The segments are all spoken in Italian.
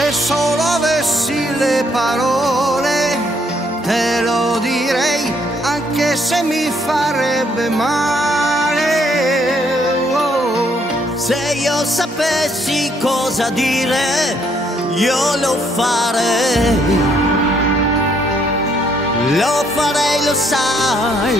Se solo avessi le parole, te lo direi, anche se mi farebbe male. Oh. Se io sapessi cosa dire, io lo farei. Lo farei, lo sai.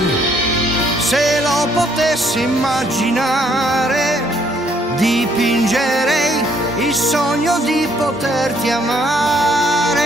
Se lo potessi immaginare, dipingerei il sogno di poterti amare.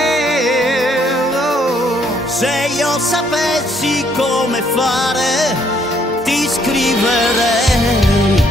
Oh. Se io sapessi come fare, ti scriverei.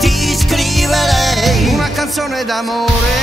Ti scriverei. Una canzone d'amore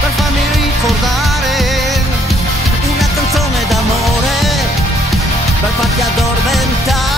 per farmi ricordare Una canzone d'amore per farti addormentare.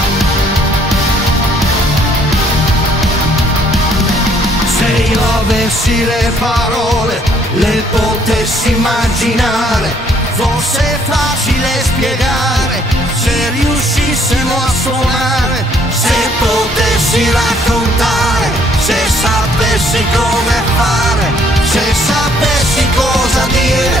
Avessi le parole, le potessi immaginare, fosse facile spiegare, se riuscissimo a suonare, se potessi raccontare, se sapessi come fare, se sapessi cosa dire,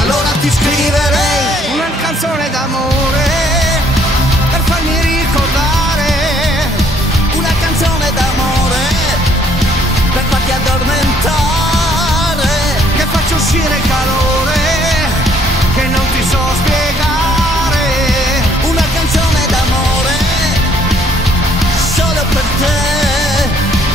allora ti scriverei una canzone d'amore